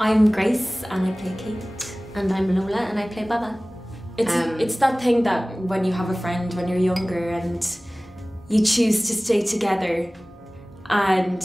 I'm Grace and I play Kate. And I'm Lola and I play Baba. It's Um, it's that thing that when you have a friend when you're younger and you choose to stay together and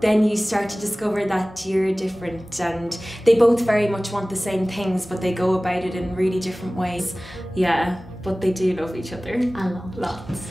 then you start to discover that you're different and they both very much want the same things but they go about it in really different ways. Yeah, but they do love each other. A lot. Lots.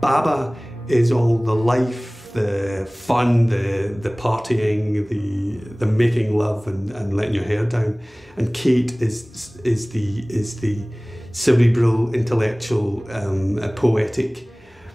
Baba is all the life, the fun, the the partying, the the making love and, and letting your hair down. And Kate is is the is the cerebral, intellectual, um, uh, poetic,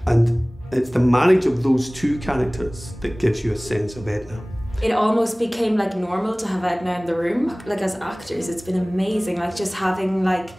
and it's the marriage of those two characters that gives you a sense of Edna. It almost became like normal to have Edna in the room. Like as actors, it's been amazing. Like just having like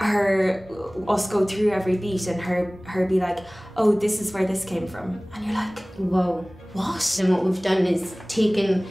her us go through every beat and her her be like, oh, this is where this came from, and you're like, Whoa. what? And what we've done is taken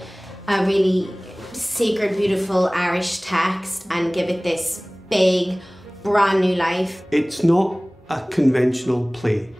a really sacred, beautiful Irish text and give it this big, brand new life. It's not a conventional play.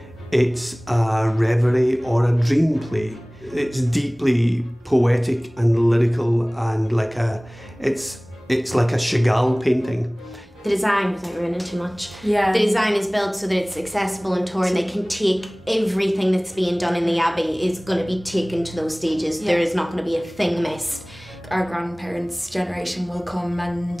It's a reverie or a dream play. It's deeply poetic and lyrical and like a it's it's like a Chagall painting. The design, without ruining too much, Yeah. the design is built so that it's accessible and tour and they can take everything that's being done in the Abbey is going to be taken to those stages. There is not going to be a thing missed. Our grandparents' generation will come and,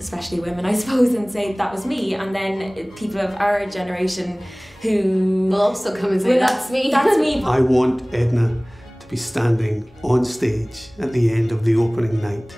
especially women, I suppose, and say that was me, and then people of our generation who We'll also come and say that's me. That's me. I want Edna to be standing on stage at the end of the opening night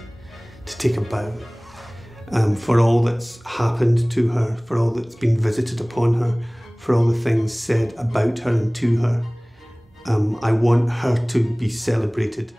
to take a bow um, for all that's happened to her, for all that's been visited upon her, for all the things said about her and to her. Um, I want her to be celebrated.